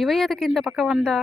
இவ எதுக்கு இந்த பக்கம் வந்தா?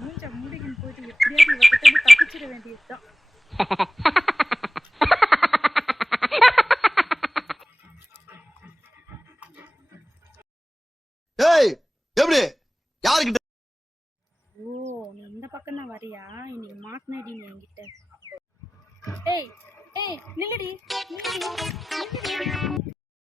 மூஞ்ச மூடிக்கின்னு போயிட்டு எப்படியாவது இருந்து தப்பிச்சிட வேண்டியதுதான். ஏய் எப்படி? யாருக்கிட்ட? ஓ நீ இந்த பக்கம் தான் வரியா? இன்னைக்கு மாட்டினடி நீ என்கிட்ட. ஏய் ஏய் நில்லுடி நில்லுடி, நில்லுடி.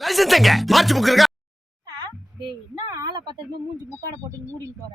லைசன்ஸ் எங்க? ஆட்சி புக் இருக்கா ஏய் என்ன ஆளை பார்த்ததுமே மூஞ்சி முக்காட போட்டு மூடிட்டு போற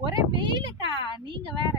ஒரே வெயிலுக்கா நீங்க வேற.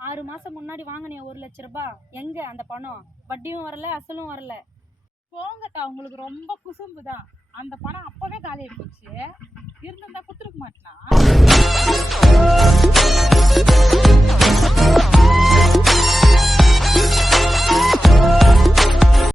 ஆறு மாசம் முன்னாடி வாங்கினே ஒரு லட்ச ரூபாய் எங்க அந்த பணம்? வட்டியும் வரல அசலும் வரல. போங்கக்கா உங்களுக்கு ரொம்ப குசும்பு தான் அந்த பணம் அப்பவே காலி போச்சு. இருந்திருந்தா குத்துருக்க மாட்டேனா?